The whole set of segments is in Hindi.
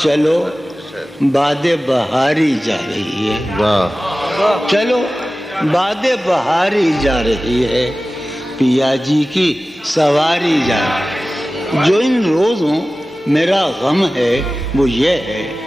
चलो बादे बहारी जा रही है। वाह। चलो बादे बहारी जा रही है। पिया जी की सवारी जा रही जो इन रोजों मेरा गम है वो ये है।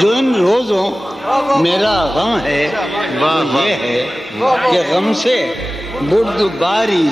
जो इन रोजों मेरा गम है वाह, वो ये है कि गम से बुर्दबारी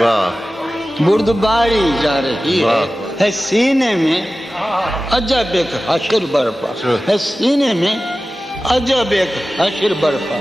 वाह। बुर्दबारी जा रही है। है सीने में अजब एक हशर बरपा है सीने में अजब एक हशर बरपा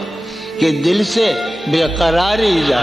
कि दिल से बेकरारी जा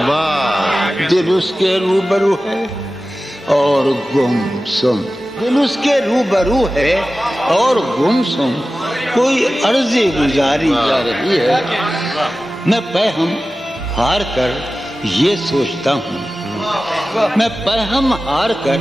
दिल उसके रूबरू है और गुमसुम। दिल उसके रूबरू है और गुमसुम। कोई अर्जी गुजारी जा रही है। मैं पहम हार कर ये सोचता हूँ। मैं पहम हार कर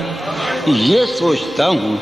ये सोचता हूँ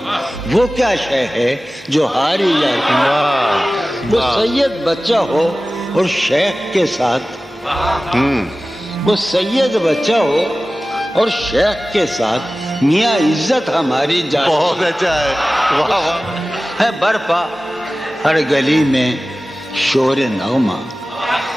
वो क्या शय है जो हारी जाती वो सैयद बच्चा हो और शेख के साथ। हम्म। वो सैयद बच्चा हो और शेख के साथ। मियाँ इज़्ज़त हमारी जा बहुत अच्छा है। वाह वाह। है बर्फा हर गली में शोर नगमा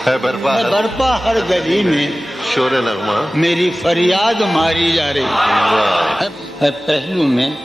है बर्फा है बर्फा हर गली में शोर नगमा मेरी फरियाद मारी जा रही। है है, है पहलू में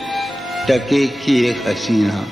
टके की एक हसीना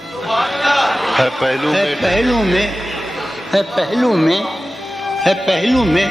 है पहलू में पहलू में है पहलू में है पहलू में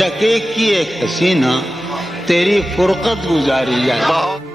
टके की एक हसीना तेरी फुरकत गुजारी जाए बहुत